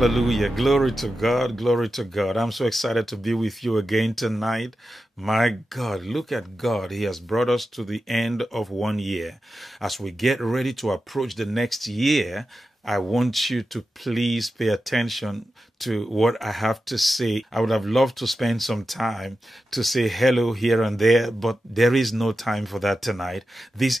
Hallelujah. Glory to God. Glory to God. I'm so excited to be with you again tonight. My God, look at God. He has brought us to the end of one year. As we get ready to approach the next year, I want you to please pay attention to what I have to say. I would have loved to spend some time to say hello here and there, but there is no time for that tonight. This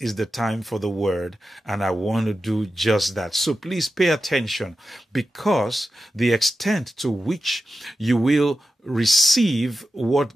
is the time for the word, and I want to do just that. So please pay attention because the extent to which you will receive what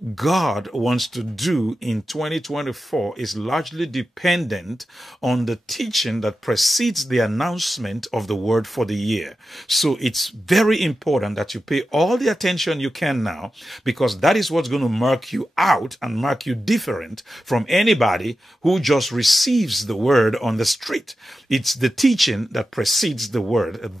God wants to do in 2024 is largely dependent on the teaching that precedes the announcement of the word for the year. So it's very important that you pay all the attention you can now because that is what's going to mark you out and mark you different from anybody who just receives the word on the street. It's the teaching that precedes the word.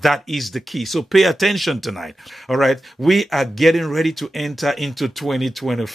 That is the key. So pay attention tonight. All right. We are getting ready to enter into 2024.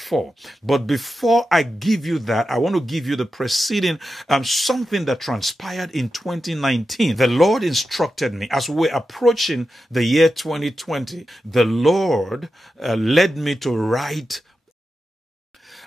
But before I give you that, I want to give you the preceding um, something that transpired in 2019. The Lord instructed me as we're approaching the year 2020. The Lord uh, led me to write,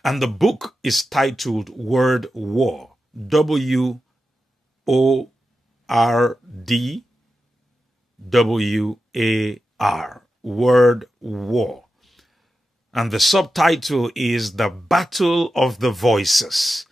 and the book is titled Word War. W O R D W A R. Word War. And the subtitle is The Battle of the Voices.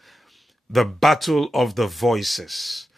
The Battle of the Voices.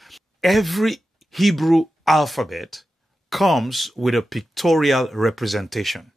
Every Hebrew alphabet comes with a pictorial representation.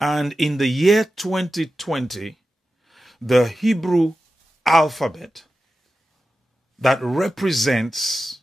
And in the year 2020, the Hebrew alphabet that represents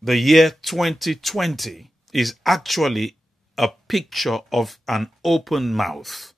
the year 2020 is actually a picture of an open mouth.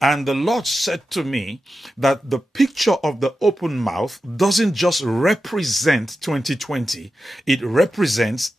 And the Lord said to me that the picture of the open mouth doesn't just represent 2020, it represents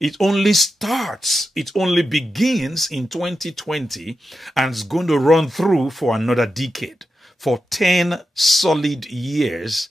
it only starts, it only begins in 2020 and it's going to run through for another decade. For 10 solid years,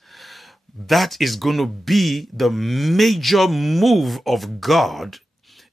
that is going to be the major move of God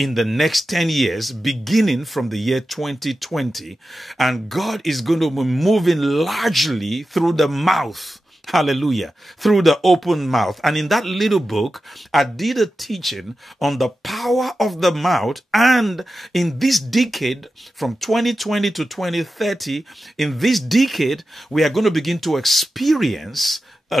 in the next 10 years, beginning from the year 2020. And God is going to be moving largely through the mouth. Hallelujah. Through the open mouth. And in that little book, I did a teaching on the power of the mouth. And in this decade, from 2020 to 2030, in this decade, we are going to begin to experience uh,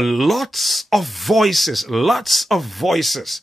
lots of voices, lots of voices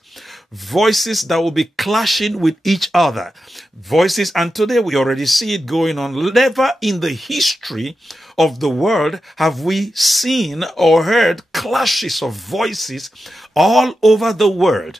voices that will be clashing with each other. Voices, and today we already see it going on. Never in the history of the world have we seen or heard clashes of voices all over the world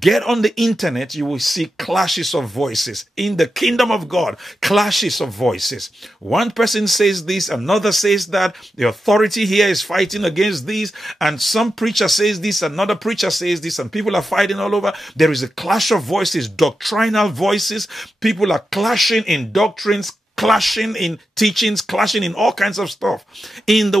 Get on the internet, you will see clashes of voices. In the kingdom of God, clashes of voices. One person says this, another says that. The authority here is fighting against these, and some preacher says this, another preacher says this, and people are fighting all over. There is a clash of voices, doctrinal voices. People are clashing in doctrines, clashing in teachings, clashing in all kinds of stuff in the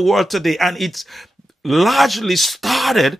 world today. And it's largely started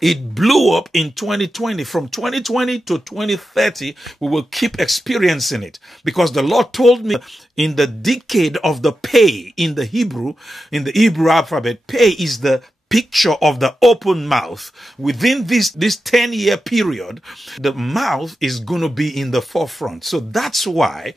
it blew up in 2020. From 2020 to 2030, we will keep experiencing it. Because the Lord told me in the decade of the pay in the Hebrew, in the Hebrew alphabet, pay is the picture of the open mouth. Within this this 10 year period the mouth is going to be in the forefront. So that's why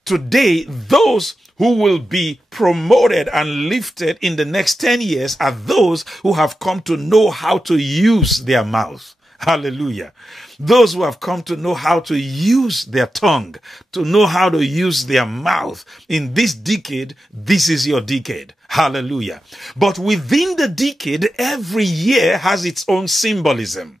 today those who will be promoted and lifted in the next 10 years are those who have come to know how to use their mouth. Hallelujah. Those who have come to know how to use their tongue, to know how to use their mouth. In this decade, this is your decade. Hallelujah. But within the decade, every year has its own symbolism.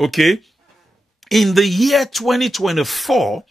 Okay. In the year 2024,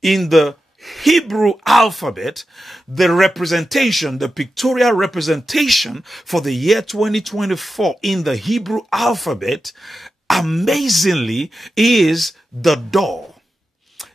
in the Hebrew alphabet, the representation, the pictorial representation for the year 2024 in the Hebrew alphabet, amazingly, is the door.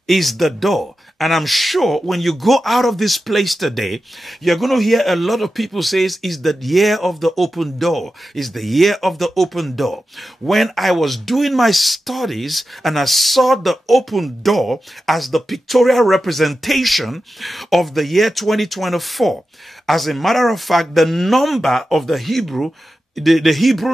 Is the door. And I'm sure when you go out of this place today, you're going to hear a lot of people say is the year of the open door, is the year of the open door. When I was doing my studies and I saw the open door as the pictorial representation of the year 2024. As a matter of fact, the number of the Hebrew the, the Hebrew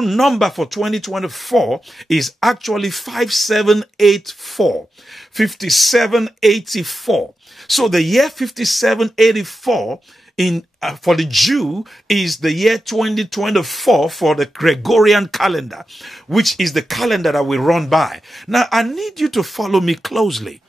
number for 2024 is actually 5784. 5784. So the year 5784 in uh, for the Jew is the year 2024 for the Gregorian calendar, which is the calendar that we run by. Now I need you to follow me closely.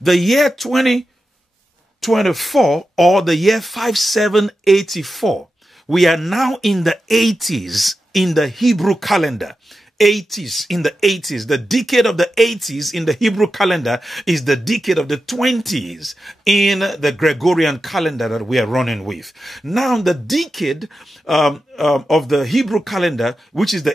The year 2024 or the year 5784 we are now in the 80s in the Hebrew calendar. 80s in the 80s. The decade of the 80s in the Hebrew calendar is the decade of the 20s in the Gregorian calendar that we are running with. Now, the decade um, um, of the Hebrew calendar, which is the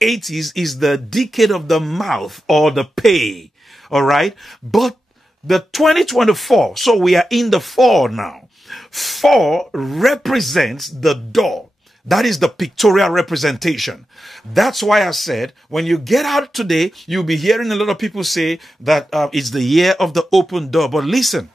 80s, is the decade of the mouth or the pay. All right. But the 2024, so we are in the four now. Four represents the door. That is the pictorial representation. That's why I said when you get out today, you'll be hearing a lot of people say that uh, it's the year of the open door. But listen,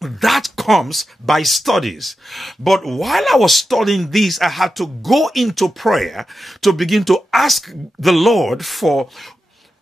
that comes by studies. But while I was studying this, I had to go into prayer to begin to ask the Lord for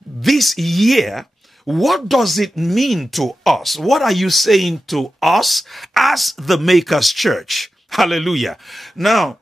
this year what does it mean to us? What are you saying to us as the Makers Church? Hallelujah. Now,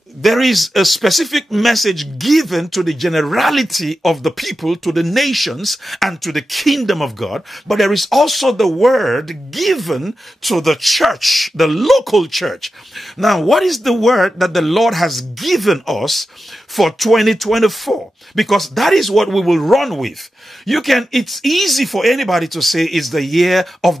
there is a specific message given to the generality of the people, to the nations, and to the kingdom of God. But there is also the word given to the church, the local church. Now, what is the word that the Lord has given us for 2024? Because that is what we will run with. You can, it's easy for anybody to say it's the year of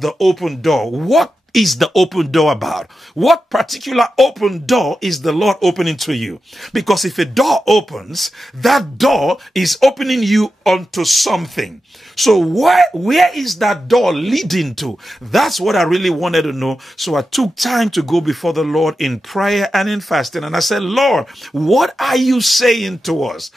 the open door. What is the open door about? What particular open door is the Lord opening to you? Because if a door opens, that door is opening you onto something. So where, where is that door leading to? That's what I really wanted to know. So I took time to go before the Lord in prayer and in fasting. And I said, Lord, what are you saying to us?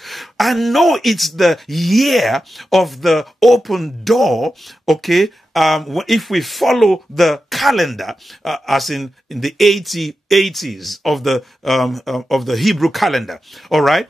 I know it's the year of the open door. Okay um, if we follow the calendar, uh, as in in the 80, 80s of the um, uh, of the Hebrew calendar, all right.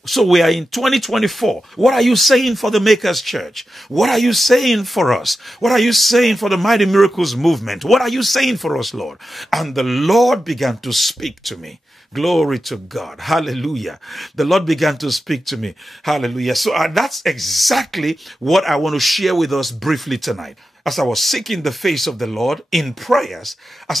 So we are in 2024. What are you saying for the Makers Church? What are you saying for us? What are you saying for the Mighty Miracles movement? What are you saying for us, Lord? And the Lord began to speak to me. Glory to God. Hallelujah. The Lord began to speak to me. Hallelujah. So uh, that's exactly what I want to share with us briefly tonight. As I was seeking the face of the Lord in prayers, as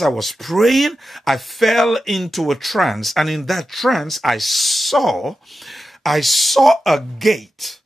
I was praying, I fell into a trance. And in that trance, I saw, I saw a gate.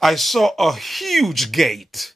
I saw a huge gate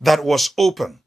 that was open.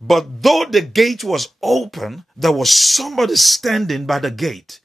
But though the gate was open, there was somebody standing by the gate.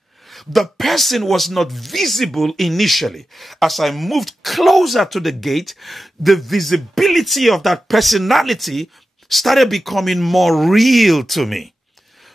The person was not visible initially. As I moved closer to the gate, the visibility of that personality started becoming more real to me.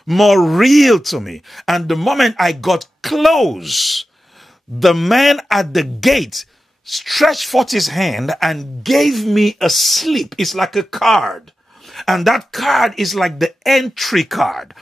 More real to me. And the moment I got close, the man at the gate stretched forth his hand and gave me a slip. It's like a card. And that card is like the entry card.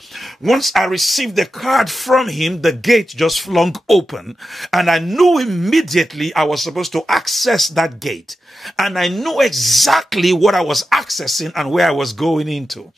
Once I received the card from him, the gate just flung open and I knew immediately I was supposed to access that gate. And I knew exactly what I was accessing and where I was going into.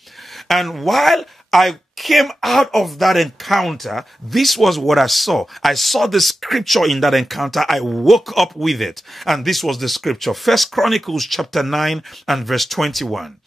And while I came out of that encounter, this was what I saw. I saw the scripture in that encounter. I woke up with it. And this was the scripture. First Chronicles chapter 9 and verse 21.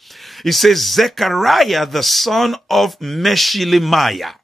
It says, Zechariah, the son of Meshelemiah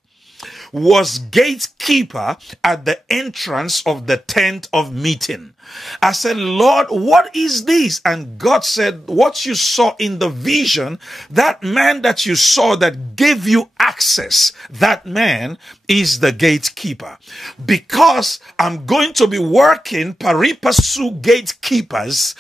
was gatekeeper at the entrance of the tent of meeting. I said, Lord, what is this? And God said, what you saw in the vision, that man that you saw that gave you access, that man is the gatekeeper. Because I'm going to be working pari passu gatekeepers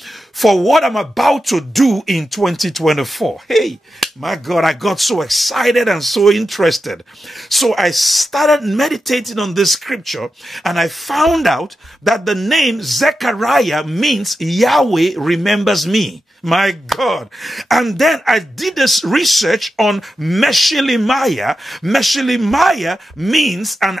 for what I'm about to do in 2024. Hey, my God, I got so excited and so interested. So I started meditating on this scripture and I found out that the name Zechariah means Yahweh remembers me. My God. And then I did this research on Meshelemiah. Meshelemiah means an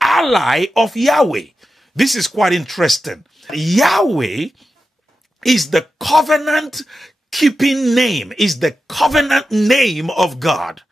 ally of Yahweh. This is quite interesting. Yahweh is the covenant keeping name, is the covenant name of God.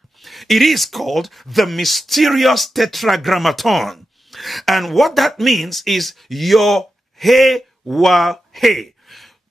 It is called the mysterious tetragrammaton. And what that means is your he wa he,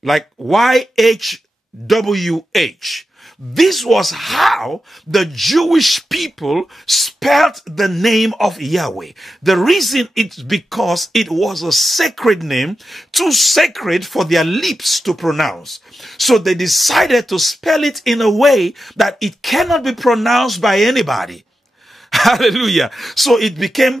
like Y H W H. This was how the Jewish people spelled the name of Yahweh. The reason it's because it was a sacred name, too sacred for their lips to pronounce. So they decided to spell it in a way that it cannot be pronounced by anybody. Hallelujah. So it became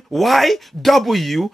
YW Y W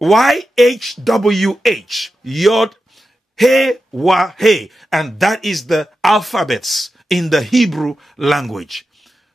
Y H W H Yod He Wa He, and that is the alphabets in the Hebrew language.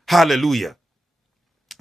Hallelujah.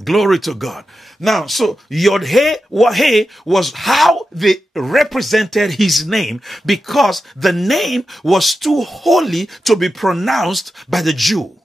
Glory to God. Now, so Yod He Wahe was how they represented his name because the name was too holy to be pronounced by the Jew.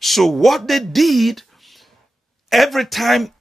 So what they did every time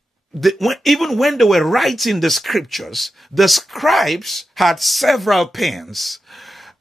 when, even when they were writing the scriptures, the scribes had several pens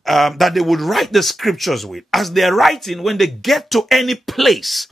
um, that they would write the scriptures with. As they're writing, when they get to any place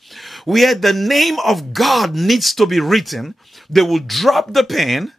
where the name of God needs to be written, they will drop the pen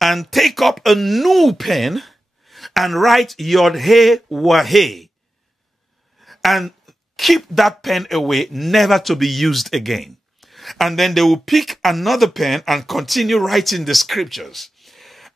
and take up a new pen and write Yod He Wahe and keep that pen away, never to be used again. And then they will pick another pen and continue writing the scriptures.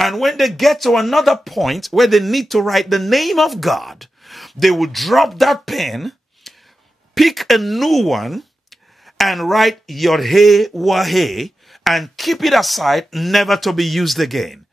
And when they get to another point where they need to write the name of God, they will drop that pen, pick a new one, and write Yodhe Wahe and keep it aside, never to be used again.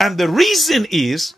And the reason is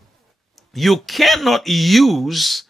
you cannot use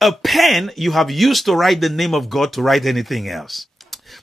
a pen you have used to write the name of God to write anything else.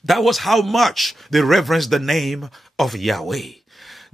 That was how much they reverenced the name of Yahweh.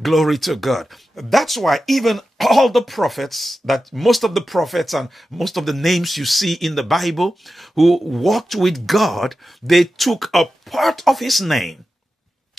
Glory to God. That's why even all the prophets, that most of the prophets and most of the names you see in the Bible who walked with God, they took a part of his name.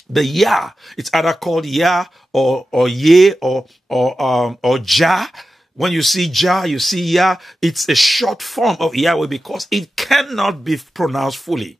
The Yah, it's either called Yah or, or Ye or, or, um, or Jah. When you see Jah, you see Yah. It's a short form of Yahweh because it cannot be pronounced fully.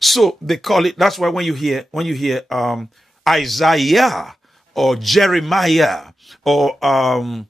So they call it, that's why when you hear, when you hear, um, Isaiah, or Jeremiah or um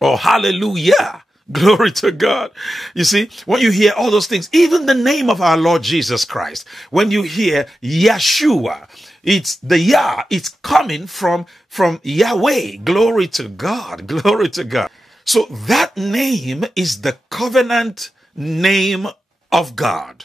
or hallelujah. Glory to God. You see, when you hear all those things, even the name of our Lord Jesus Christ, when you hear Yeshua, it's the Yah, it's coming from, from Yahweh. Glory to God. Glory to God. So that name is the covenant name of God.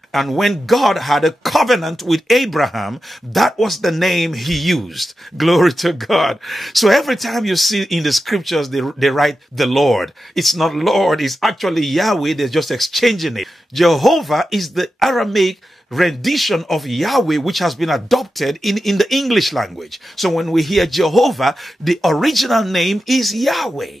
And when God had a covenant with Abraham, that was the name he used. Glory to God. So every time you see in the scriptures, they, they write the Lord. It's not Lord, it's actually Yahweh. They're just exchanging it. Jehovah is the Aramaic rendition of Yahweh, which has been adopted in, in the English language. So when we hear Jehovah, the original name is Yahweh.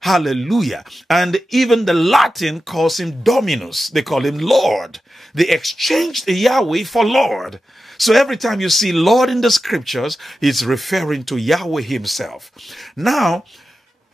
Hallelujah. And even the Latin calls him Dominus. They call him Lord. They exchanged Yahweh for Lord. So every time you see Lord in the scriptures, it's referring to Yahweh himself. Now,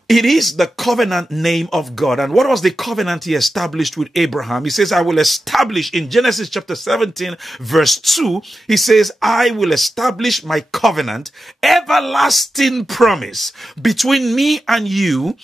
it is the covenant name of God. And what was the covenant he established with Abraham? He says, I will establish in Genesis chapter 17, verse 2. He says, I will establish my covenant, everlasting promise between me and you,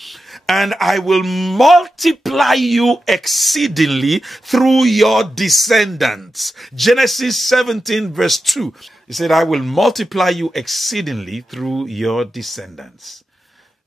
and I will multiply you exceedingly through your descendants. Genesis 17, verse 2. He said, I will multiply you exceedingly through your descendants.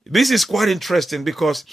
This is quite interesting because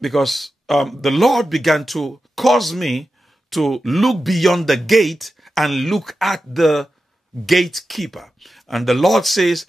because um, the Lord began to cause me to look beyond the gate and look at the gatekeeper. And the Lord says,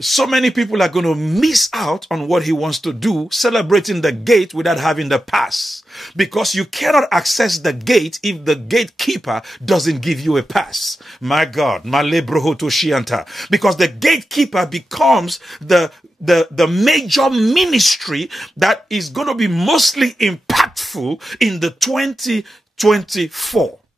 so many people are going to miss out on what he wants to do, celebrating the gate without having the pass. Because you cannot access the gate if the gatekeeper doesn't give you a pass. My God, Shianta. Because the gatekeeper becomes the, the, the major ministry that is going to be mostly impactful in the 2024.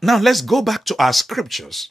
Now let's go back to our scriptures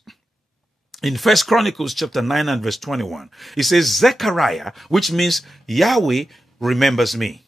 in First Chronicles chapter 9 and verse 21, it says Zechariah, which means Yahweh remembers me.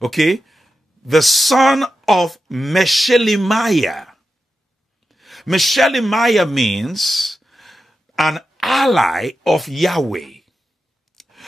Okay? The son of Meshelemiah. Meshelemiah means an ally of Yahweh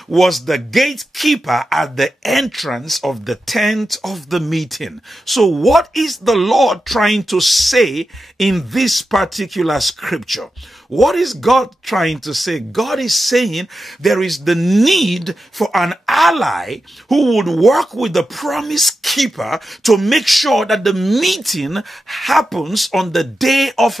was the gatekeeper at the entrance of the tent of the meeting. So what is the Lord trying to say in this particular scripture? What is God trying to say? God is saying there is the need for an ally who would work with the promise keeper to make sure that the meeting happens on the day of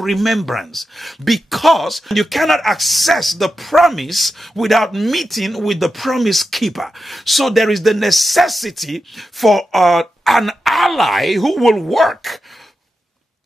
remembrance because you cannot access the promise without meeting with the promise keeper. So there is the necessity for uh, an ally who will work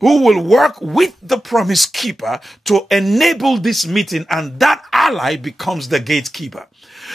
who will work with the promise keeper to enable this meeting and that ally becomes the gatekeeper.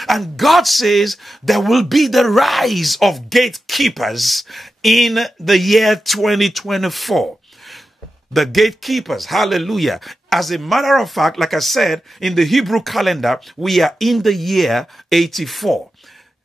And God says there will be the rise of gatekeepers in the year 2024. The gatekeepers, hallelujah. As a matter of fact, like I said, in the Hebrew calendar, we are in the year 84.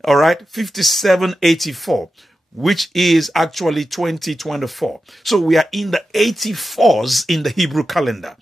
All right, 5784 which is actually 2024. So we are in the 84s in the Hebrew calendar.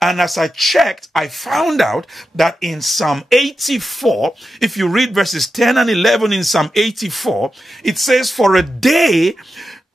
And as I checked, I found out that in Psalm 84, if you read verses 10 and 11 in Psalm 84, it says, For a day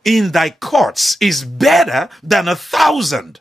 in thy courts is better than a thousand.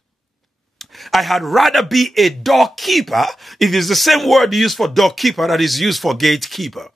I had rather be a doorkeeper. It is the same word used for doorkeeper that is used for gatekeeper.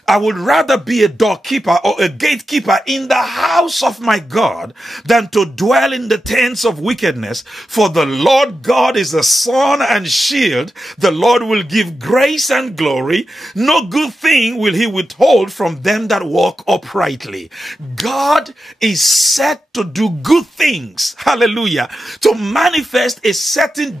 I would rather be a doorkeeper or a gatekeeper in the house of my God than to dwell in the tents of wickedness. For the Lord God is a sun and shield. The Lord will give grace and glory. No good thing will he withhold from them that walk uprightly. God is set to do good things. Hallelujah. To manifest a certain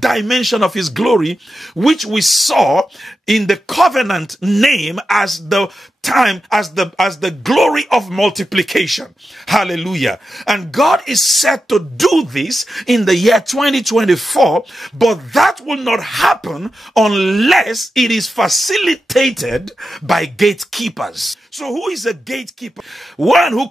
dimension of his glory, which we saw in the covenant name as the time as the as the glory of multiplication. Hallelujah. And god is set to do this in the year 2024 but that will not happen unless it is facilitated by gatekeepers. So who is a gatekeeper? One who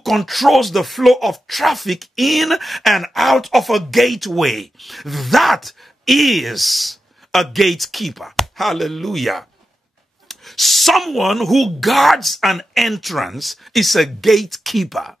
controls the flow of traffic in and out of a gateway. That is a gatekeeper. Hallelujah. Someone who guards an entrance is a gatekeeper.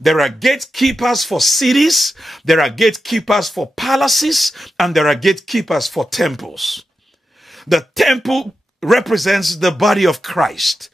There are gatekeepers for cities, there are gatekeepers for palaces, and there are gatekeepers for temples. The temple represents the body of Christ.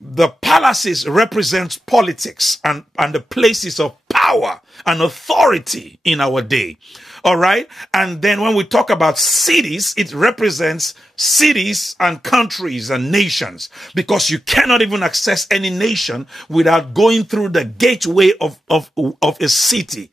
The palaces represent politics and, and the places of power and authority in our day. All right. And then when we talk about cities, it represents cities and countries and nations because you cannot even access any nation without going through the gateway of, of, of a city.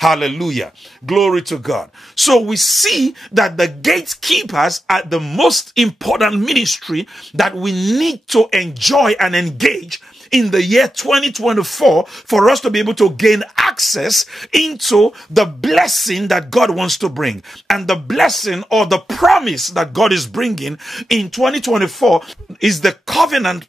Hallelujah. Glory to God. So we see that the gatekeepers are the most important ministry that we need to enjoy and engage in the year 2024 for us to be able to gain access into the blessing that God wants to bring. And the blessing or the promise that God is bringing in 2024 is the covenant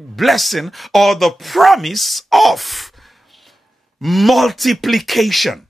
blessing or the promise of multiplication.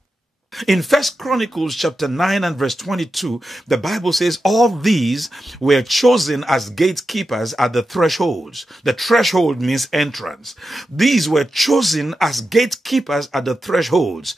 In First Chronicles chapter 9 and verse 22, the Bible says all these were chosen as gatekeepers at the thresholds. The threshold means entrance. These were chosen as gatekeepers at the thresholds.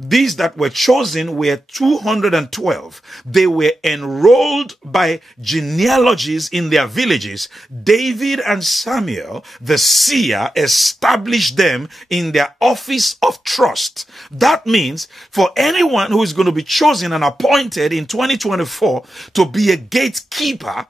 These that were chosen were 212. They were enrolled by genealogies in their villages. David and Samuel, the seer, established them in their office of trust. That means for anyone who is going to be chosen and appointed in 2024 to be a gatekeeper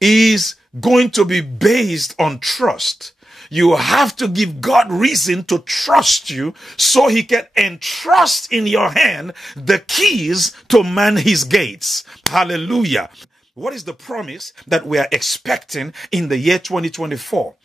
is going to be based on trust. You have to give God reason to trust you so he can entrust in your hand the keys to man his gates. Hallelujah. What is the promise that we are expecting in the year 2024?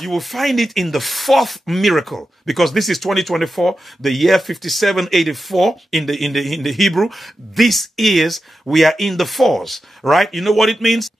You will find it in the fourth miracle because this is 2024, the year 5784 in the in the in the Hebrew. This is we are in the fours, right? You know what it means?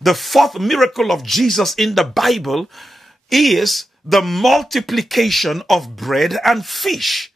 The fourth miracle of Jesus in the Bible is the multiplication of bread and fish.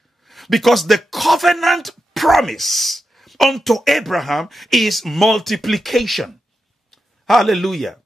Because the covenant promise unto Abraham is multiplication. Hallelujah.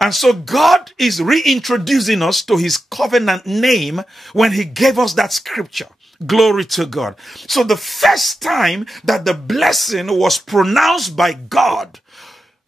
And so God is reintroducing us to his covenant name when he gave us that scripture. Glory to God. So the first time that the blessing was pronounced by God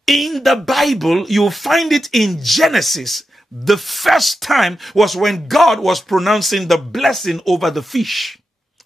in the Bible, you find it in Genesis the first time was when God was pronouncing the blessing over the fish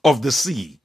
of the sea.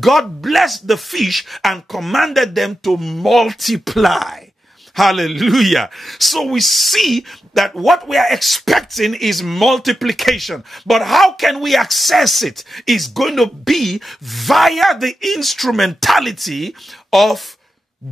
God blessed the fish and commanded them to multiply. Hallelujah. So we see that what we are expecting is multiplication. But how can we access it? Is going to be via the instrumentality of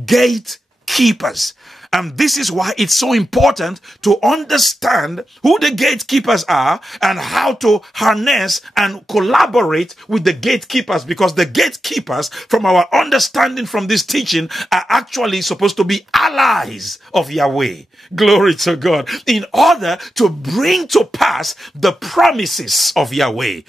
gatekeepers. And this is why it's so important to understand who the gatekeepers are and how to harness and collaborate with the gatekeepers because the gatekeepers, from our understanding from this teaching, are actually supposed to be allies of Yahweh. Glory to God. In order to bring to pass the promises of Yahweh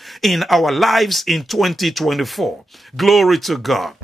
in our lives in 2024. Glory to God.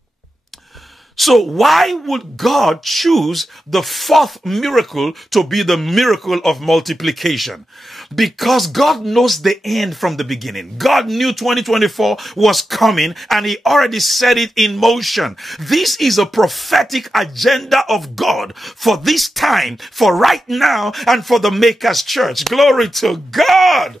So why would God choose the fourth miracle to be the miracle of multiplication? Because God knows the end from the beginning. God knew 2024 was coming and he already set it in motion. This is a prophetic agenda of God for this time, for right now, and for the Maker's church. Glory to God.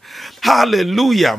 Hallelujah.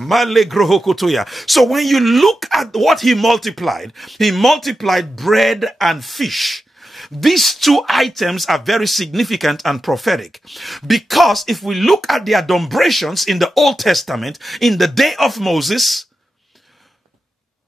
So when you look at what he multiplied, he multiplied bread and fish. These two items are very significant and prophetic because if we look at the adumbrations in the Old Testament, in the day of Moses,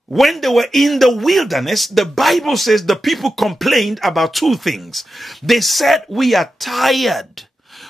when they were in the wilderness, the Bible says the people complained about two things. They said, we are tired.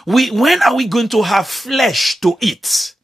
We, when are we going to have flesh to eat?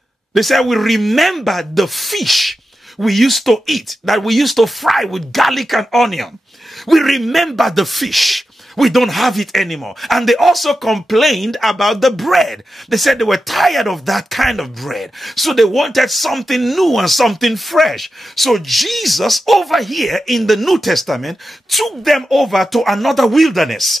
They said, we remember the fish we used to eat, that we used to fry with garlic and onion. We remember the fish. We don't have it anymore. And they also complained about the bread. They said they were tired of that kind of bread. So they wanted something new and something fresh. So Jesus over here in the New Testament took them over to another wilderness.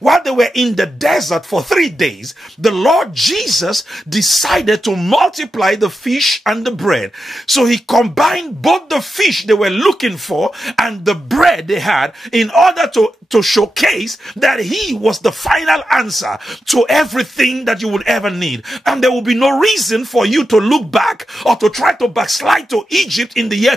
While they were in the desert for three days, the Lord Jesus decided to multiply the fish and the bread. So he combined both the fish they were looking for and the bread they had in order to, to showcase that he was the final answer to everything that you would ever need. And there will be no reason for you to look back or to try to backslide to Egypt in the year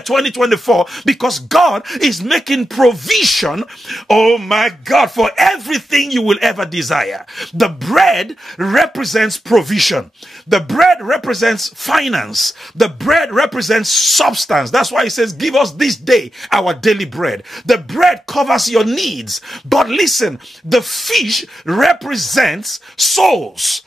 2024 because God is making provision, oh my God, for everything you will ever desire. The bread represents provision. The bread represents finance. The bread represents substance. That's why he says, give us this day our daily bread. The bread covers your needs. But listen, the fish represents souls.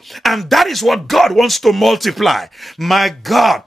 And that is what God wants to multiply. My God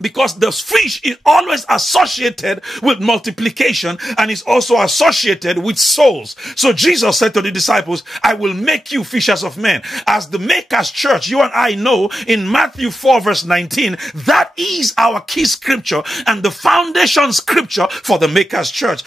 because the fish is always associated with multiplication and is also associated with souls. So Jesus said to the disciples, I will make you fishers of men. As the Maker's church, you and I know in Matthew 4 verse 19, that is our key scripture and the foundation scripture for the Maker's church.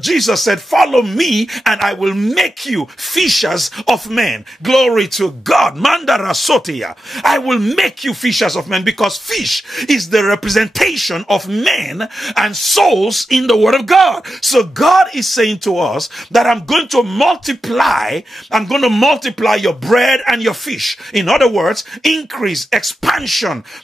Jesus said, follow me and I will make you fishers of men. Glory to God. Mandara Sotia. I will make you fishers of men because fish is the representation of men and souls in the word of God. So God is saying to us that I'm going to multiply, I'm going to multiply your bread and your fish. In other words, increase, expansion,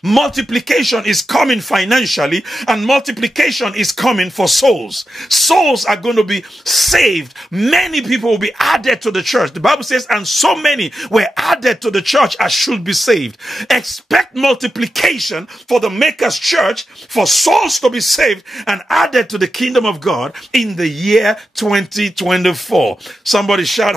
multiplication is coming financially and multiplication is coming for souls. Souls are going to be saved. Many people will be added to the church. The Bible says, and so many were added to the church as should be saved. Expect multiplication for the Maker's church, for souls to be saved and added to the kingdom of God in the year 2024. Somebody shout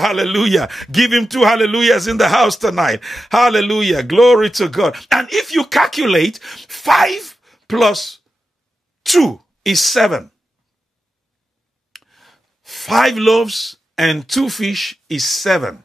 hallelujah. Give him two hallelujahs in the house tonight. Hallelujah. Glory to God. And if you calculate five plus two is seven. Five loaves and two fish is seven.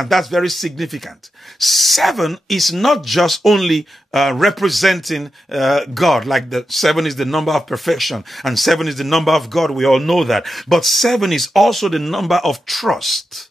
And that's very significant. Seven is not just only uh, representing uh, God, like the seven is the number of perfection and seven is the number of God. We all know that. But seven is also the number of trust.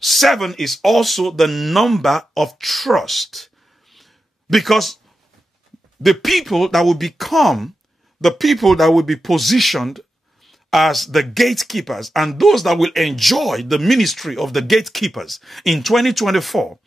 Seven is also the number of trust. Because the people that will become, the people that will be positioned as the gatekeepers and those that will enjoy the ministry of the gatekeepers in 2024,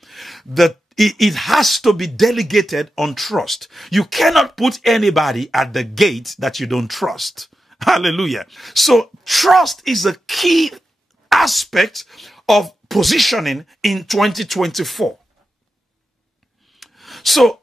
that it, has to be delegated on trust. You cannot put anybody at the gate that you don't trust. Hallelujah. So trust is a key aspect of positioning in 2024. So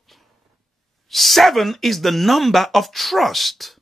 seven is the number of trust.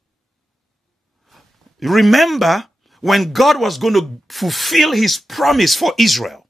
Remember when God was going to fulfill his promise for Israel,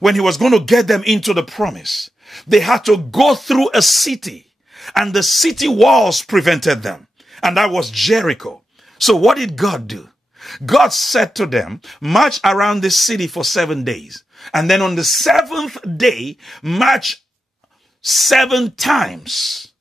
when he was going to get them into the promise, they had to go through a city and the city walls prevented them. And that was Jericho. So what did God do? God said to them, march around this city for seven days. And then on the seventh day, march seven times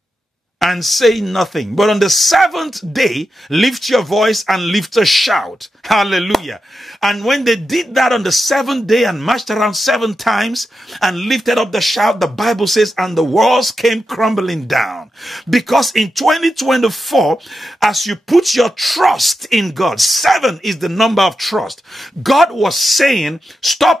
and say nothing. But on the seventh day, lift your voice and lift a shout. Hallelujah. And when they did that on the seventh day and marched around seven times and lifted up the shout, the Bible says, and the walls came crumbling down. Because in 2024, as you put your trust in God, seven is the number of trust. God was saying, stop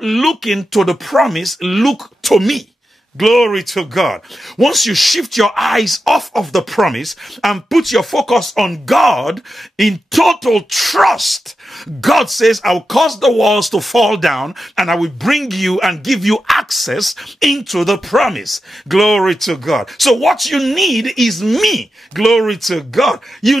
looking to the promise, look to me. Glory to God. Once you shift your eyes off of the promise and put your focus on God in total trust, God says, I'll cause the walls to fall down and I will bring you and give you access into the promise. Glory to God. So what you need is me. Glory to God. You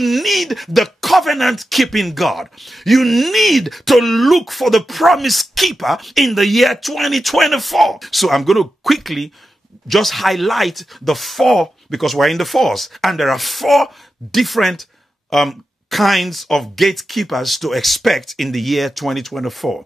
need the covenant keeping God. You need to look for the promise keeper in the year 2024. So I'm going to quickly just highlight the four because we're in the fours and there are four different um, kinds of gatekeepers to expect in the year 2024.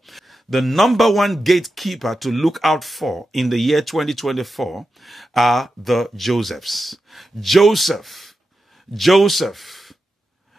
The number one gatekeeper to look out for in the year 2024 are the Josephs. Joseph, Joseph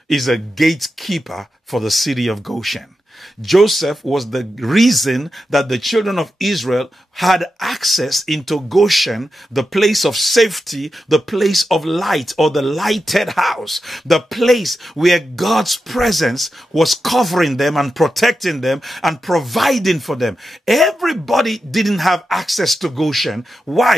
is a gatekeeper for the city of Goshen. Joseph was the reason that the children of Israel had access into Goshen, the place of safety, the place of light or the lighted house, the place where God's presence was covering them and protecting them and providing for them. Everybody didn't have access to Goshen. Why?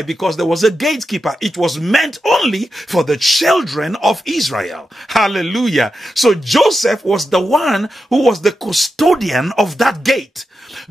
Because there was a gatekeeper. It was meant only for the children of Israel. Hallelujah. So Joseph was the one who was the custodian of that gate.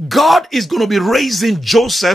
God is going to be raising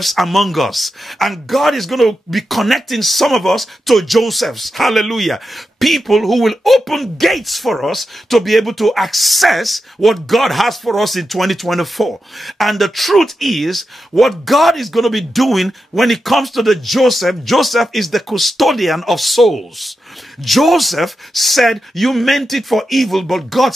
Josephs among us. And God is going to be connecting some of us to Josephs. Hallelujah. People who will open gates for us to be able to access what God has for us in 2024. And the truth is, what God is going to be doing when it comes to the Joseph, Joseph is the custodian of souls. Joseph said, you meant it for evil, but God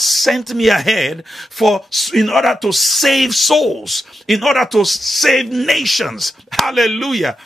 sent me ahead for, in order to save souls, in order to save nations. Hallelujah.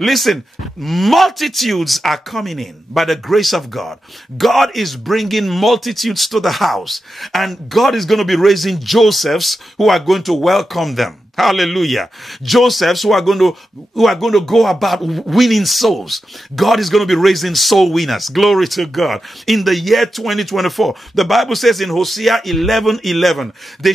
Listen, multitudes are coming in by the grace of God. God is bringing multitudes to the house, and God is going to be raising Josephs who are going to welcome them. Hallelujah. Josephs who are going to, who are going to go about winning souls. God is going to be raising soul winners. Glory to God. In the year 2024, the Bible says in Hosea 11, 11, they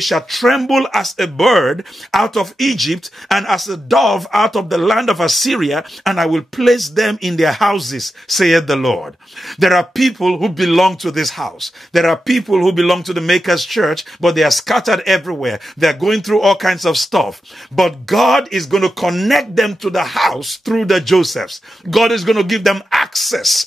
shall tremble as a bird out of Egypt and as a dove out of the land of Assyria, and I will place them in their houses, saith the Lord. There are people who belong to this house. There are people who belong to the Maker's church, but they are scattered everywhere. They're going through all kinds of stuff. But God is going to connect them to the house through the Josephs. God is going to give them access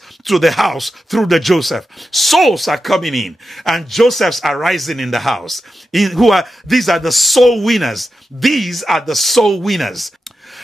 to the house through the Joseph. Souls are coming in and Josephs are rising in the house. In, who are, these are the soul winners. These are the soul winners.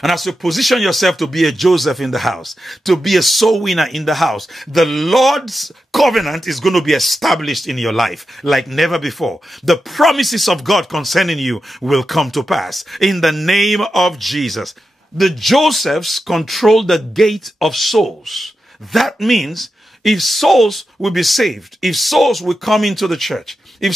And as you position yourself to be a Joseph in the house, to be a soul winner in the house, the Lord's covenant is going to be established in your life like never before. The promises of God concerning you will come to pass in the name of Jesus. The Josephs control the gate of souls. That means if souls will be saved, if souls will come into the church, if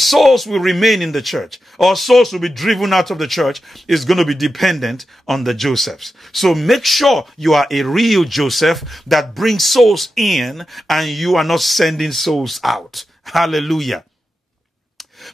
souls will remain in the church, or souls will be driven out of the church, is going to be dependent on the Josephs. So make sure you are a real Joseph that brings souls in and you are not sending souls out. Hallelujah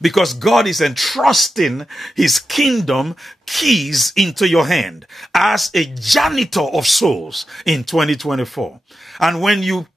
because God is entrusting his kingdom keys into your hand as a janitor of souls in 2024. And when you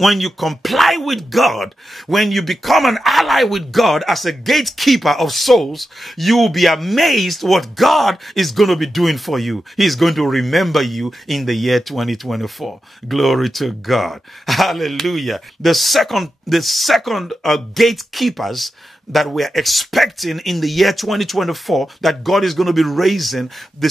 when you comply with God, when you become an ally with God as a gatekeeper of souls, you will be amazed what God is going to be doing for you. He's going to remember you in the year 2024. Glory to God. Hallelujah. The second, the second uh, gatekeepers that we're expecting in the year 2024 that God is going to be raising the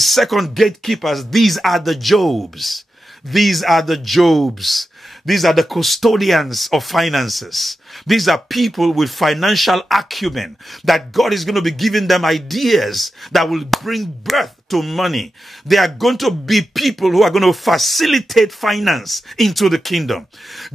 second gatekeepers. These are the Jobs. These are the Jobs. These are the custodians of finances. These are people with financial acumen that God is going to be giving them ideas that will bring birth to money. They are going to be people who are going to facilitate finance into the kingdom.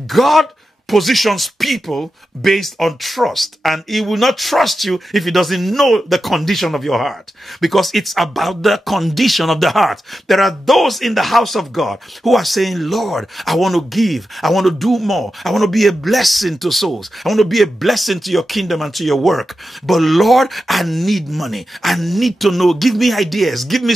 God positions people based on trust. And he will not trust you if he doesn't know the condition of your heart. Because it's about the condition of the heart. There are those in the house of god who are saying lord i want to give. I want to do more. I want to be a blessing to souls. I want to be a blessing to your kingdom and to your work. But lord i need money. I need to know. Give me ideas. Give me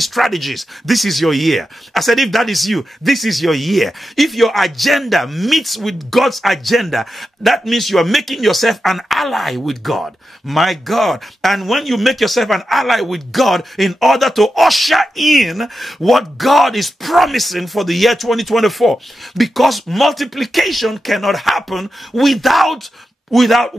strategies. This is your year. I said if that is you this is your year. If your agenda meets with god's agenda agenda, that means you are making yourself an ally with God. My God. And when you make yourself an ally with God in order to usher in what God is promising for the year 2024, because multiplication cannot happen without without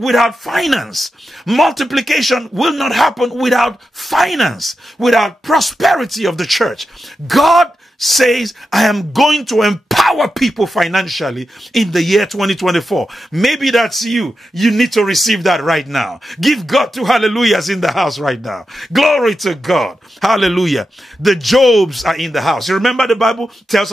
without finance multiplication will not happen without finance without prosperity of the church god says, I am going to empower people financially in the year 2024. Maybe that's you. You need to receive that right now. Give God two hallelujahs in the house right now. Glory to God. Hallelujah. The Jobs are in the house. You remember the Bible tells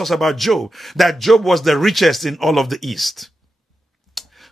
us about Job, that Job was the richest in all of the East.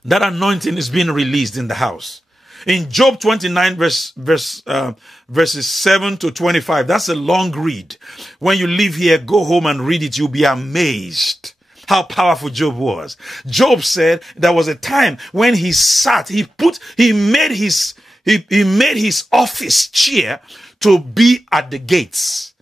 That anointing is being released in the house. In Job 29 verse, verse, uh, verses 7 to 25, that's a long read. When you leave here, go home and read it. You'll be amazed how powerful Job was. Job said there was a time when he sat, he put, he made his, he, he made his office chair to be at the gates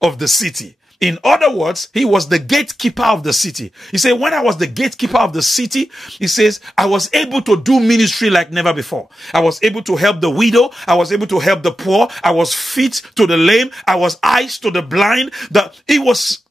of the city. In other words, he was the gatekeeper of the city. He said, when I was the gatekeeper of the city, he says, I was able to do ministry like never before. I was able to help the widow. I was able to help the poor. I was feet to the lame. I was eyes to the blind. The, it was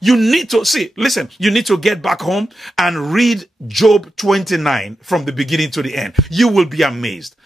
you need to see, listen, you need to get back home and read Job 29 from the beginning to the end. You will be amazed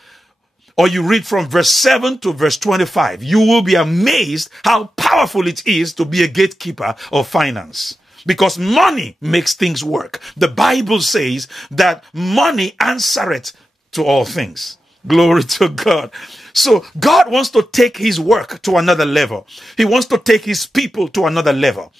or you read from verse 7 to verse 25, you will be amazed how powerful it is to be a gatekeeper of finance. Because money makes things work. The Bible says that money answereth to all things. Glory to God. So God wants to take his work to another level. He wants to take his people to another level.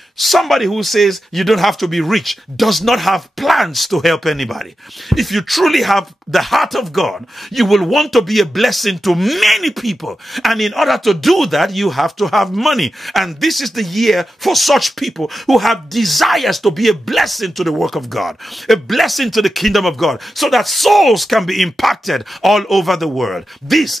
Somebody who says you don't have to be rich does not have plans to help anybody. If you truly have the heart of God, you will want to be a blessing to many people. And in order to do that, you have to have money. And this is the year for such people who have desires to be a blessing to the work of God, a blessing to the kingdom of God, so that souls can be impacted all over the world. This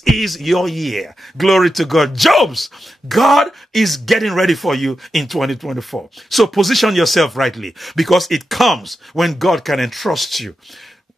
is your year. Glory to God. Jobs, God is getting ready for you in 2024. So position yourself rightly because it comes when God can entrust you.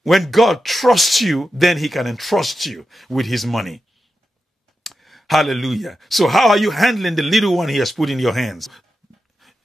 When God trusts you, then he can entrust you with his money. Hallelujah. So how are you handling the little one he has put in your hands?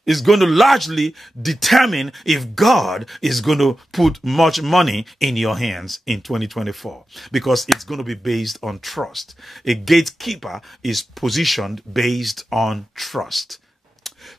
Is going to largely determine if God is going to put much money in your hands in 2024 because it's going to be based on trust. A gatekeeper is positioned based on trust.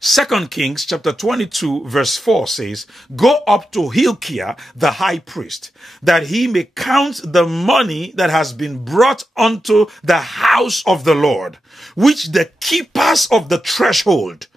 Second Kings chapter 22 verse 4 says, Go up to Hilkiah the high priest, that he may count the money that has been brought unto the house of the Lord, which the keepers of the threshold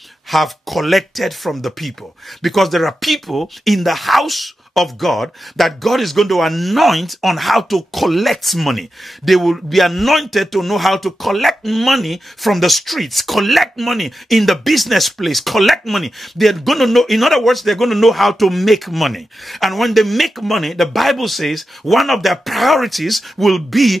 have collected from the people. Because there are people in the house of God that God is going to anoint on how to collect money. They will be anointed to know how to collect money from the streets, collect money in the business place, collect money. They're going to know, in other words, they're going to know how to make money. And when they make money, the Bible says one of their priorities will be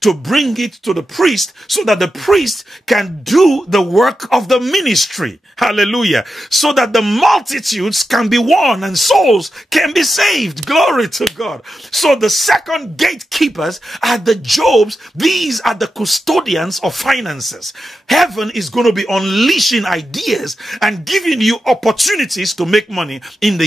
to bring it to the priest so that the priest can do the work of the ministry. Hallelujah. So that the multitudes can be won and souls can be saved. Glory to God. So the second gatekeepers are the Jobs. These are the custodians of finances. Heaven is going to be unleashing ideas and giving you opportunities to make money in the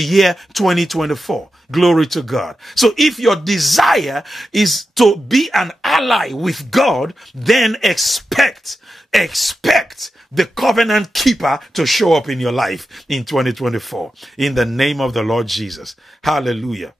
year 2024. Glory to God. So if your desire is to be an ally with God, then expect, expect the covenant keeper to show up in your life in 2024 in the name of the Lord Jesus. Hallelujah.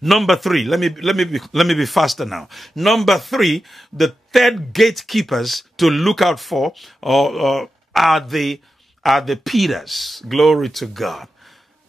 Number three, let me let me be, let me be faster now. Number three, the third gatekeepers to look out for are the are the Peters. Glory to God,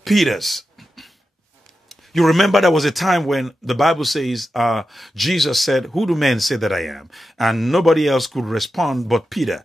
Peters. You remember there was a time when the Bible says uh, Jesus said, "Who do men say that I am?" And nobody else could respond but Peter.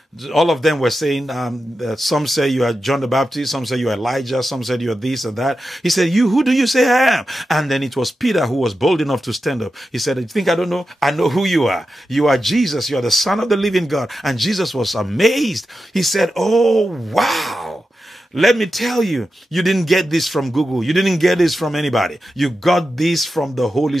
All of them were saying, um, "Some say you are John the Baptist, some say you are Elijah, some said you are this or that." He said, "You, who do you say I am?" And then it was Peter who was bold enough to stand up. He said, "You think I don't know? I know who you are. You are Jesus. You are the Son of the Living God." And Jesus was amazed. He said, "Oh wow." Let me tell you, you didn't get this from Google. You didn't get this from anybody. You got this from the Holy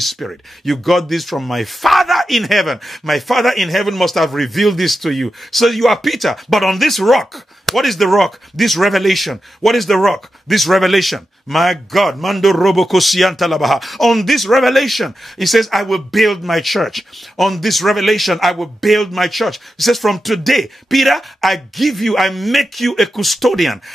Spirit. You got this from my Father in heaven. My Father in heaven must have revealed this to you. So you are Peter, but on this rock, what is the rock? This revelation. What is the rock? This revelation. My God, Mando Roboko Labaha. On this revelation, he says, I will build my church. On this revelation, I will build my church. He says, from today, Peter, I give you, I make you a custodian.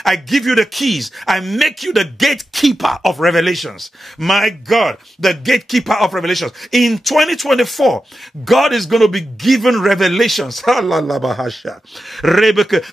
I give you the keys. I make you the gatekeeper of revelations. My God, the gatekeeper of revelations. In 2024, God is going to be given revelations.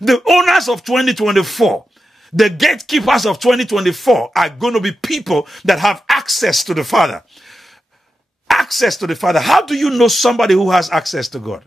The owners of 2024, the gatekeepers of 2024 are going to be people that have access to the Father. Access to the Father. How do you know somebody who has access to God?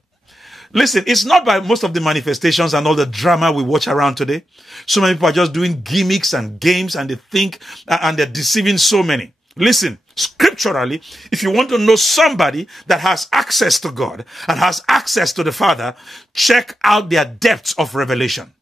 Listen, it's not by most of the manifestations and all the drama we watch around today. So many people are just doing gimmicks and games and they think uh, and they're deceiving so many. Listen, scripturally, if you want to know somebody that has access to God and has access to the Father, check out their depths of revelation.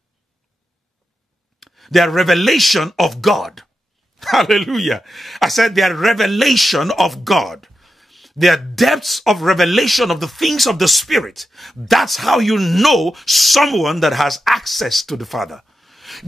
Their revelation of God. Hallelujah. I said their revelation of God. Their depths of revelation of the things of the Spirit. That's how you know someone that has access to the Father.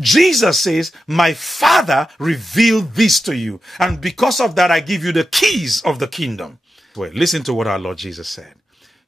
Jesus says, My Father revealed this to you. And because of that, I give you the keys of the kingdom. Wait, listen to what our Lord Jesus said.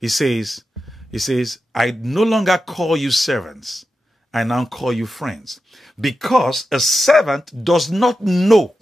He says, He says, I no longer call you servants. I now call you friends. Because a servant does not know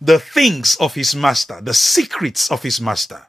the things of his master, the secrets of his master.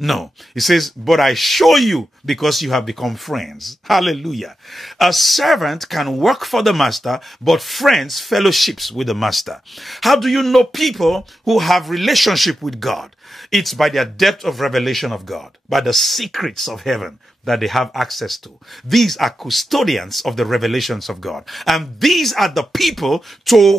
No, he says, but I show you because you have become friends. Hallelujah. A servant can work for the master, but friends fellowships with the master. How do you know people who have relationship with God? It's by their depth of revelation of God, by the secrets of heaven that they have access to. These are custodians of the revelations of God. And these are the people to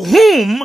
whom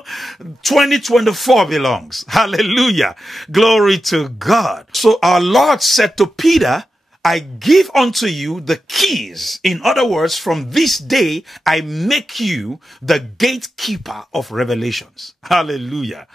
2024 belongs. Hallelujah. Glory to God. So our Lord said to Peter, I give unto you the keys. In other words, from this day, I make you the gatekeeper of revelations. Hallelujah.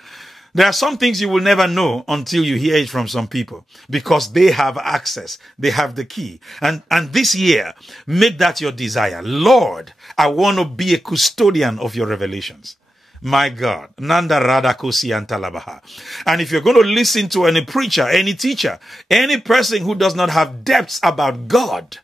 There are some things you will never know until you hear it from some people because they have access. They have the key. And, and this year, make that your desire. Lord, I want to be a custodian of your revelations. My God. Nanda Radakosi Antalabaha. And if you're going to listen to any preacher, any teacher, any person who does not have depths about God,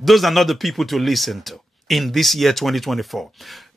those are not the people to listen to in this year 2024.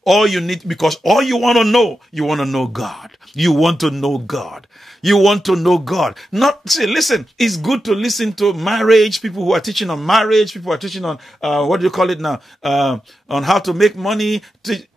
All you need, because all you want to know, you want to know God. You want to know God. You want to know God. Not, say, listen, it's good to listen to marriage, people who are teaching on marriage, people are teaching on, uh, what do you call it now? Uh, on how to make money.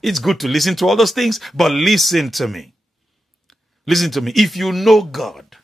It's good to listen to all those things, but listen to me. Listen to me. If you know God,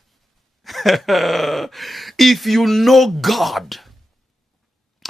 if you know God,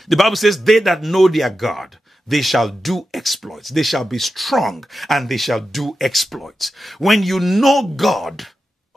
the Bible says, they that know their God, they shall do exploits. They shall be strong and they shall do exploits. When you know God,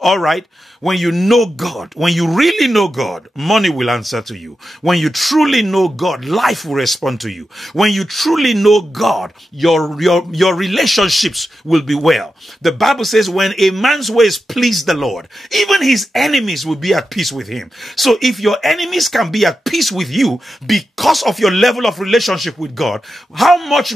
all right. When you know God, when you really know God, money will answer to you. When you truly know God, life will respond to you. When you truly know God, your, your, your relationships will be well. The Bible says when a man's ways please the Lord, even his enemies will be at peace with him. So if your enemies can be at peace with you because of your level of relationship with God, how much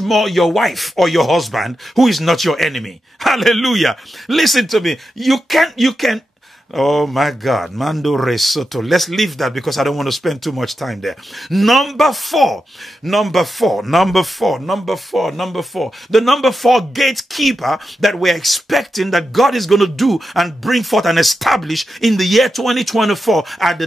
more your wife or your husband who is not your enemy? Hallelujah. Listen to me. You can't, you can Oh my God, Mando Resoto. Let's leave that because I don't want to spend too much time there. Number four, number four, number four, number four, number four. The number four gatekeeper that we're expecting that God is going to do and bring forth and establish in the year 2024 are the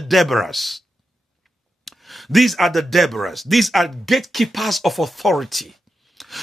Deborahs. These are the Deborahs. These are gatekeepers of authority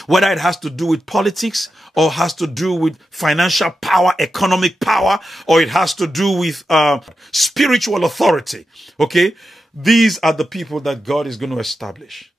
whether it has to do with politics or has to do with financial power, economic power, or it has to do with uh, spiritual authority. Okay, these are the people that God is going to establish.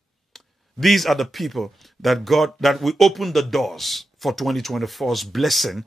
These are the people that God that we open the doors for 2024's blessing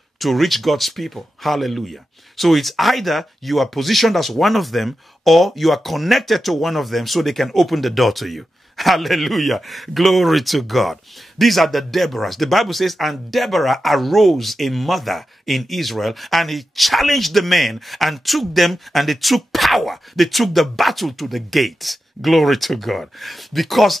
to reach God's people. Hallelujah. So it's either you are positioned as one of them or you are connected to one of them so they can open the door to you. Hallelujah. Glory to God. These are the Deborahs. The Bible says, and Deborah arose a mother in Israel and he challenged the men and took them and they took power. They took the battle to the gate. Glory to God. Because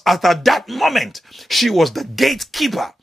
at that moment, she was the gatekeeper.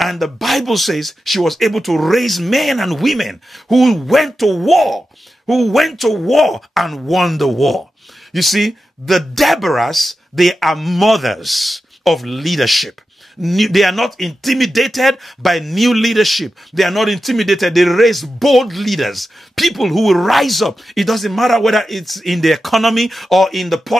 And the Bible says she was able to raise men and women who went to war, who went to war and won the war. You see, the Deborahs, they are mothers of leadership. They are not intimidated by new leadership. They are not intimidated. They raise bold leaders, people who will rise up. It doesn't matter whether it's in the economy or in the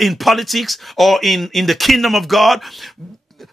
in politics or in in the kingdom of God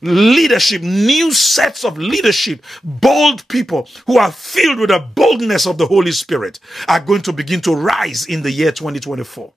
leadership, new sets of leadership, bold people who are filled with the boldness of the Holy Spirit are going to begin to rise in the year 2024.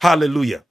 Hallelujah.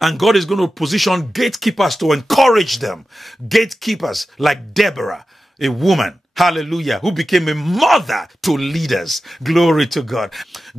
And God is going to position gatekeepers to encourage them. Gatekeepers like Deborah, a woman, hallelujah, who became a mother to leaders. Glory to God.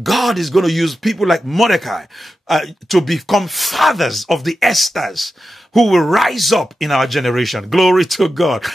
God is going to use people like Mordecai uh, to become fathers of the Esthers who will rise up in our generation. Glory to God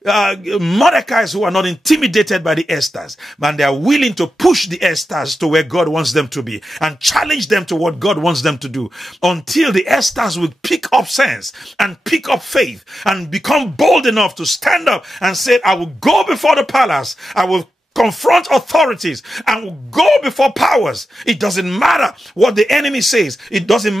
uh, Mordecai's who are not intimidated by the Esthers, and they are willing to push the Esthers to where God wants them to be and challenge them to what God wants them to do until the Esthers will pick up sense and pick up faith and become bold enough to stand up and say, I will go before the palace. I will confront authorities and go before powers. It doesn't matter what the enemy says. It doesn't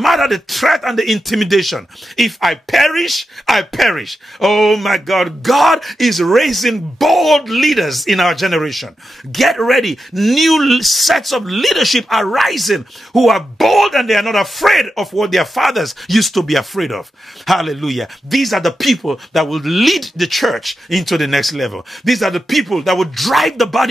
matter the threat and the intimidation. If I perish, I perish. Oh my God. God is raising bold leaders in our generation. Get ready. New sets of leadership are rising who are bold and they are not afraid of what their fathers used to be afraid of. Hallelujah. These are the people that will lead the church into the next level. These are the people that will drive the body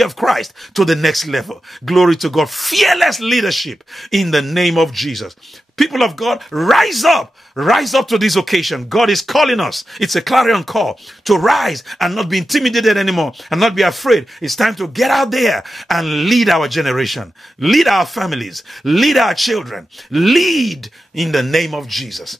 of Christ to the next level. Glory to God. Fearless leadership in the name of Jesus. People of God, rise up. Rise up to this occasion. God is calling us. It's a clarion call to rise and not be intimidated anymore and not be afraid. It's time to get out there and lead our generation, lead our families, lead our children, lead in the name of Jesus.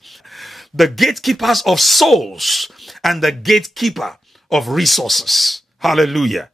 The gatekeepers of souls and the gatekeeper of resources. Hallelujah.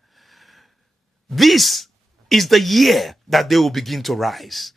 This is the year that they will begin to rise.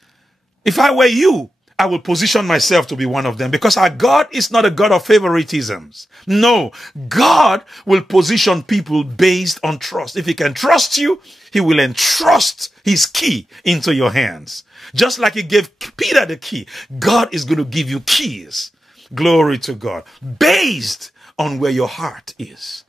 If I were you, I will position myself to be one of them because our God is not a God of favoritisms. No, God will position people based on trust. If He can trust you, He will entrust His key into your hands. Just like He gave Peter the key, God is going to give you keys. Glory to God. Based on where your heart is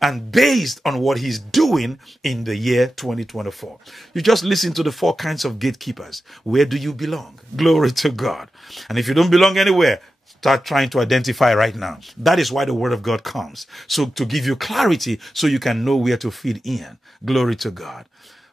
and based on what he's doing in the year 2024. You just listen to the four kinds of gatekeepers. Where do you belong? Glory to God. And if you don't belong anywhere, start trying to identify right now. That is why the word of God comes. So to give you clarity so you can know where to fit in. Glory to God.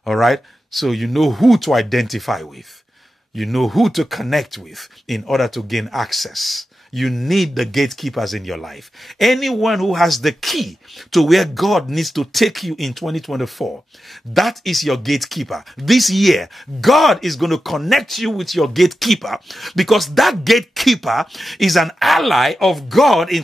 All right. So you know who to identify with. You know who to connect with in order to gain access you need the gatekeepers in your life. Anyone who has the key to where God needs to take you in 2024, that is your gatekeeper. This year, God is going to connect you with your gatekeeper because that gatekeeper is an ally of God in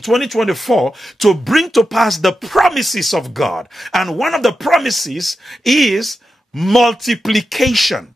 2024 to bring to pass the promises of God. And one of the promises is multiplication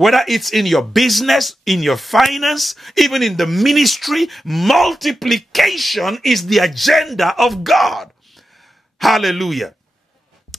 whether it's in your business, in your finance, even in the ministry, multiplication is the agenda of God. Hallelujah.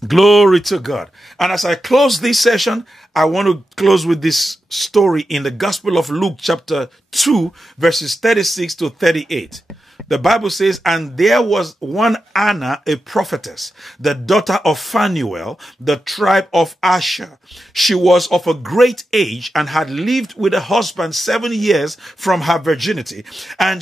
Glory to God. And as I close this session, I want to close with this story in the Gospel of Luke, chapter 2, verses 36 to 38. The Bible says, and there was one Anna, a prophetess, the daughter of Phanuel, the tribe of Asher. She was of a great age and had lived with a husband seven years from her virginity. And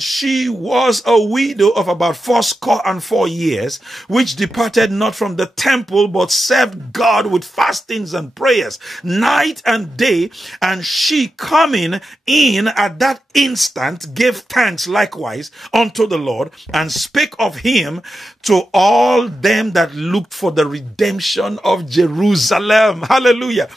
she was a widow of about fourscore and four years, which departed not from the temple, but served God with fastings and prayers night and day. And she coming in at that instant gave thanks likewise unto the Lord and spake of him to all them that looked for the redemption of Jerusalem. Hallelujah.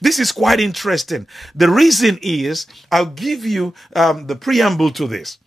This is quite interesting. The reason is, I'll give you um, the preamble to this.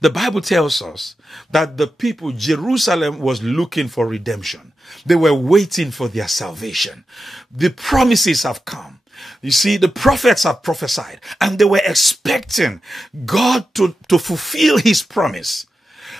The Bible tells us that the people, Jerusalem was looking for redemption. They were waiting for their salvation. The promises have come. You see, the prophets have prophesied and they were expecting God to, to fulfill his promise.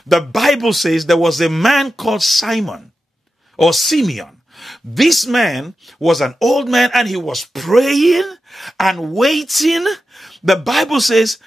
The Bible says there was a man called Simon or Simeon. This man was an old man and he was praying and waiting. The Bible says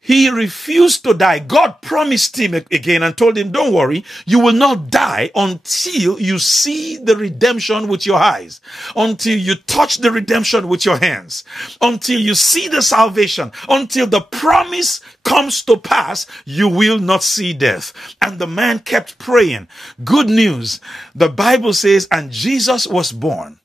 he refused to die. God promised him again and told him, don't worry, you will not die until you see the redemption with your eyes, until you touch the redemption with your hands, until you see the salvation, until the promise comes to pass, you will not see death. And the man kept praying. Good news. The Bible says, and Jesus was born.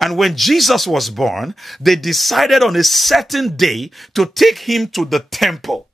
And when Jesus was born, they decided on a certain day to take him to the temple.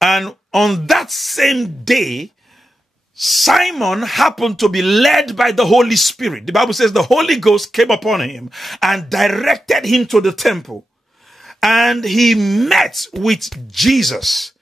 And on that same day, Simon happened to be led by the Holy Spirit. The Bible says the Holy Ghost came upon him and directed him to the temple. And he met with Jesus,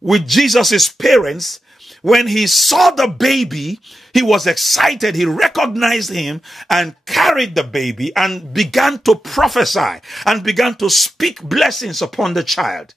with Jesus' parents. When he saw the baby, he was excited. He recognized him and carried the baby and began to prophesy and began to speak blessings upon the child.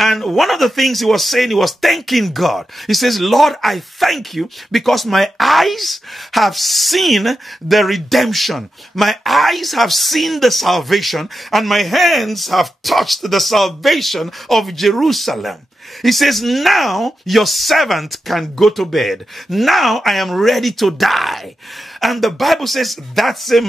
And one of the things he was saying, he was thanking God. He says, Lord, I thank you because my eyes have seen the redemption. My eyes have seen the salvation and my hands have touched the salvation of Jerusalem. He says, now your servant can go to bed. Now I am ready to die. And the Bible says that same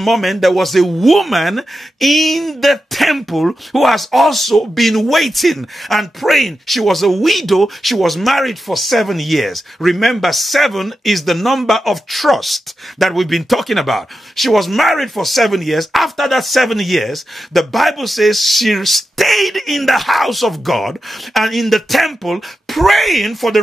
moment there was a woman in the temple who has also been waiting and praying. She was a widow. She was married for seven years. Remember, seven is the number of trust that we've been talking about. She was married for seven years. After that seven years, the Bible says she stayed in the house of God and in the temple temple praying for the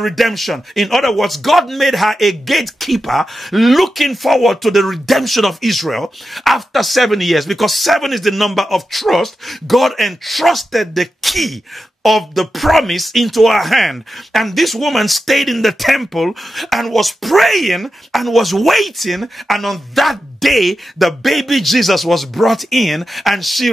redemption. In other words, God made her a gatekeeper looking forward to the redemption of Israel after seven years because seven is the number of trust. God entrusted the key of the promise into her hand. And this woman stayed in the temple and was praying and was waiting. And on that day, the baby Jesus was brought in and she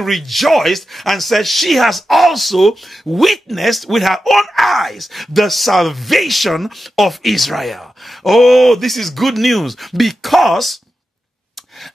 rejoiced and said she has also witnessed with her own eyes the salvation of Israel. Oh, this is good news because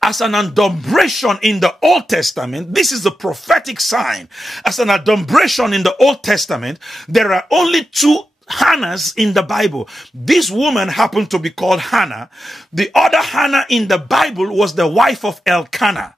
as an adumbration in the Old Testament, this is the prophetic sign. As an adumbration in the Old Testament, there are only two Hannahs in the Bible. This woman happened to be called Hannah. The other Hannah in the Bible was the wife of Elkanah.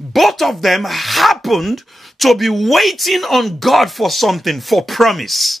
Both of them happened to be waiting on God for something, for promise.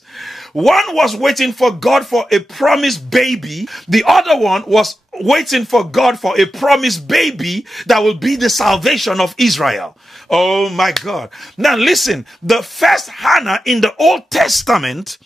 One was waiting for God for a promised baby. The other one was waiting for God for a promised baby that will be the salvation of Israel. Oh my God. Now listen, the first Hannah in the Old Testament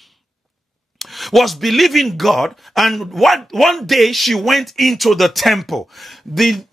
was believing God and one, one day she went into the temple. The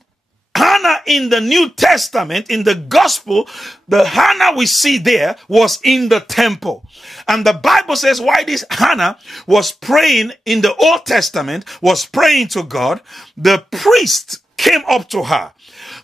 Hannah in the New Testament, in the gospel, the Hannah we see there was in the temple. And the Bible says why this Hannah was praying in the Old Testament, was praying to God, the priest came up to her.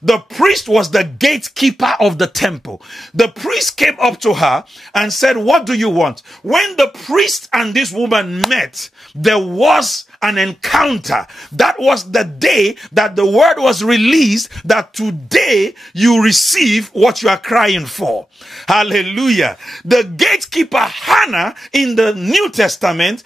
The priest was the gatekeeper of the temple. The priest came up to her and said, What do you want? When the priest and this woman met, there was an encounter. That was the day that the word was released that today you receive what you are crying for. Hallelujah. The gatekeeper Hannah in the New Testament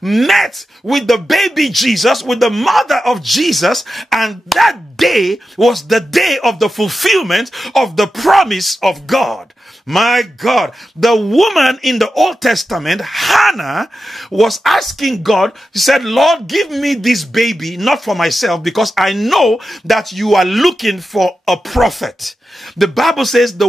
met with the baby Jesus, with the mother of Jesus, and that day was the day of the fulfillment of the promise of God. My God, the woman in the Old Testament, Hannah, was asking God, she said, Lord, give me this baby, not for myself, because I know that you are looking for a prophet. The Bible says the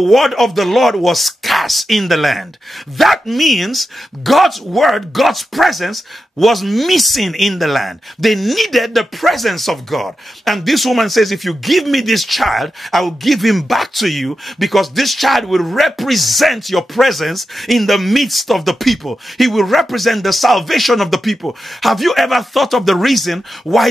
word of the Lord was scarce in the land. That means God's word, God's presence was missing in the land. They needed the presence of God. And this woman says, if you give me this child, I will give him back to you because this child will represent your presence in the midst of the people. He will represent the salvation of the people. Have you ever thought of the reason why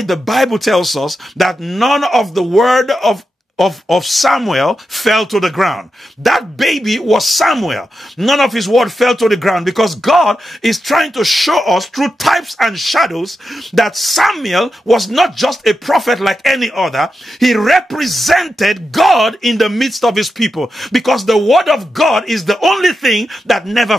the Bible tells us that none of the word of of, of Samuel fell to the ground. That baby was Samuel. None of his word fell to the ground because God is trying to show us through types and shadows that Samuel was not just a prophet like any other. He represented God in the midst of his people because the word of God is the only thing that never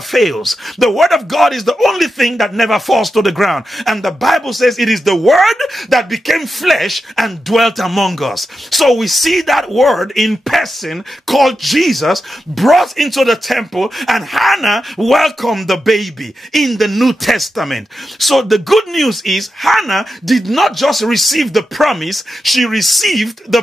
fails. The word of God is the only thing that never falls to the ground. And the Bible says it is the word that became flesh and dwelt among us. So we see that word in person called Jesus brought into the temple and Hannah welcomed the baby in the New Testament. So the good news is Hannah did not just receive the promise, she received the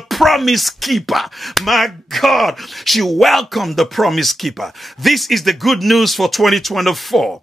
promise keeper. My God, she welcomed the promise keeper. This is the good news for 2024.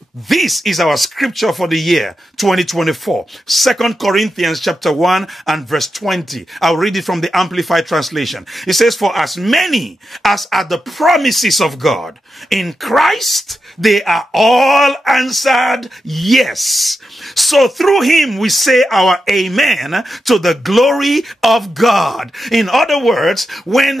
This is our scripture for the year 2024. Second Corinthians chapter 1 and verse 20. I'll read it from the Amplified translation. It says, For as many as are the promises of God in Christ, they are all answered yes. So through him we say our amen to the glory of God. In other words, when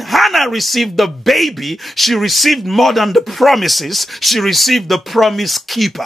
Hannah received the baby, she received more than the promises. She received the promise keeper.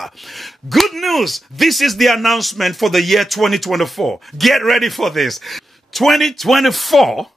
Good news. This is the announcement for the year 2024. Get ready for this. 2024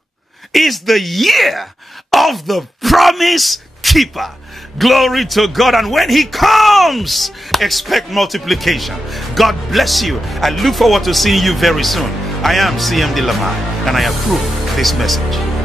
is the year of the promise keeper. Glory to God. And when He comes, expect multiplication. God bless you. I look forward to seeing you very soon. I am CMD Lamai and I approve this message.